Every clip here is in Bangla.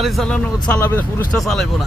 গাড়ি চালানো চালাবে, পুরুষটা চালাইবো না।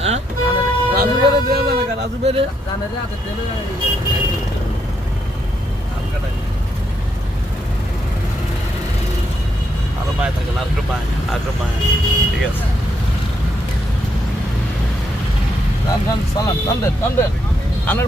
হ্যাঁ? না মায় থাকে ঠিক আছে।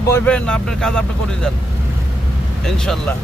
বয়ফ্রেন্ড আপনার কাজ আপনি করে দেন। ইনশাল্লাহ।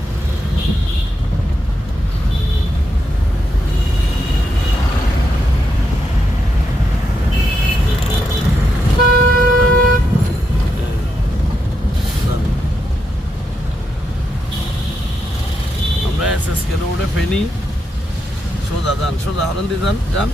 আমরা এস এস কে রোডে ফেনি সোজা যান সোজা হরেন দিয়ে যান যান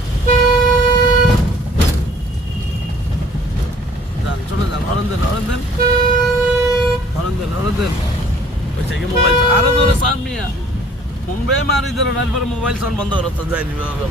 যান চলে যান হরেন দেন হরেন দেন হরেন দেন হরেন দেন ওইটা কি মোবাইল আরও ধরে মিয়া ফোন বে মারি ধরে, না মোবাইল চান বন্ধ করতে যায়নি বাবা।